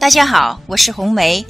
大家好,我是红梅.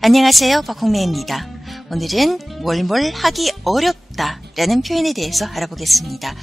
안녕하세요, 박홍매입니다. 오늘은 뭘뭘 하기 어렵다 라는 표현에 대해서 알아보겠습니다.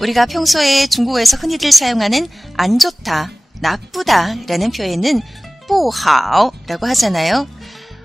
우리가 평소에 중국어에서 흔히들 사용하는 안 좋다, 나쁘다 라는 표현은 不好라고 하잖아요.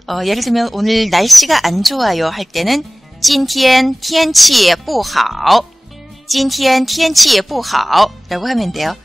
어, 예를 들면 오늘 날씨가 안 좋아요 할 때는 今天天气不好今天天气不好 라고 하면 돼요.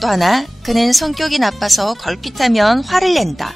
또 하나, 그는 성격이 나빠서 걸핏하면 화를 낸다.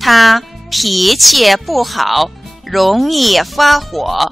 他脾气不好,容易发火.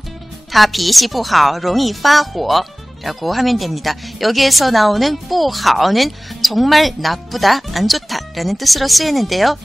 他脾气不好,容易发火. 라고 하면 됩니다. 여기에서 나오는 不好는 정말 나쁘다, 안 좋다 라는 뜻으로 쓰이는데요.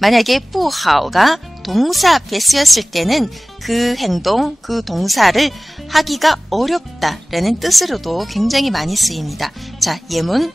만약에 不好가 동사 앞에 쓰였을 때는 그 행동, 그 동사를 하기가 어렵다 라는 뜻으로도 굉장히 많이 쓰입니다. 자, 예문.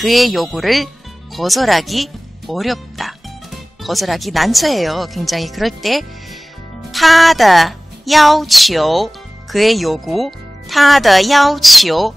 그의 요구를 거절하기 어렵다. 거절하기 난처해요. 굉장히 그럴 때 타다 야오치오 그의 요구 타다 야오치오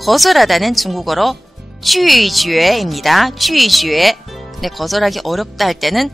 거절하다는 중국어로 취죄입니다. 취죄. 네, 거절하기 어렵다 할 때는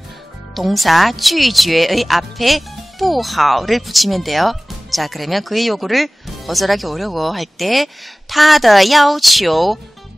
동사 취죄의 앞에 不好를 붙이면 돼요. 자, 그러면 그의 요구를 거절하기 어려워 할 때, 타다 야오치오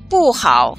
不好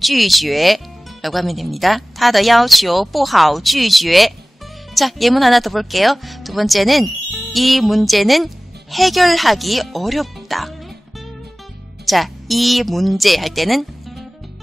拒绝 라고 하면 됩니다. 他的要求不好拒绝 자, 예문 하나 더 볼게요. 두 번째는 이 문제는 해결하기 어렵다. 자, 이 문제 할 때는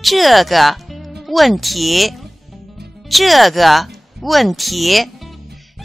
这个问题这个问题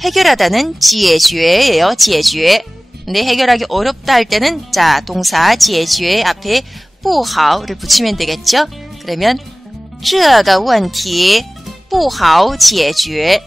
해결하다는 解决예요. 解决. 근데 해결하기 어렵다 할 때는 자 동사 解决 앞에 不好를 붙이면 되겠죠. 그러면 这个问题不好解决.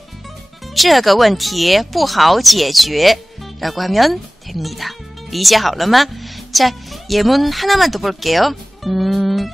这个问题不好解决라고 하면 됩니다. 理解好了吗? 자, 예문 하나만 더 볼게요. 음,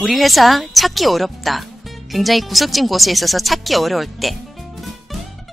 우리 회사 찾기 어렵다. 굉장히 구석진 곳에 있어서 찾기 어려울 때.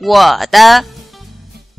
我的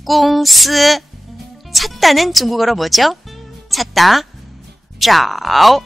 公司 찾다는 중국어로 뭐죠? 찾다. 找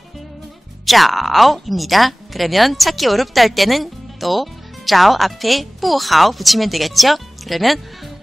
找입니다. 그러면 찾기 어렵다 할 때는 또 找 앞에 不好 붙이면 되겠죠? 그러면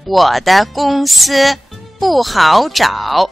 我的公司不好找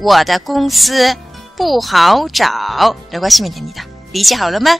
我的公司不好找라고 하시면 됩니다. 理解好了吗?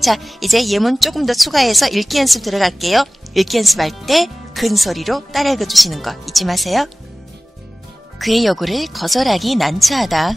자, 이제 예문 조금 더 추가해서 읽기 연습 들어갈게요. 읽기 연습할 때 큰 소리로 따라 읽어주시는 거 잊지 마세요. 그의 요구를 거절하기 난처하다.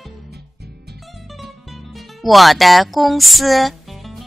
我的公司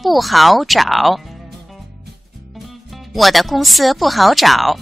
不好找.我的公司不好找.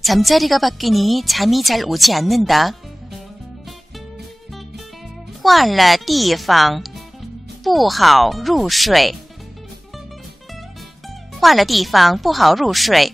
잠자리가 바뀌니 잠이 잘 오지 않는다. 换了地方不好入睡.换了地方不好入睡.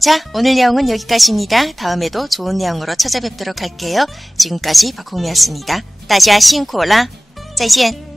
자, 오늘 내용은 여기까지입니다. 다음에도 좋은 내용으로 찾아뵙도록 할게요. 지금까지 박홍미였습니다. 다시 아싱코라. 再见。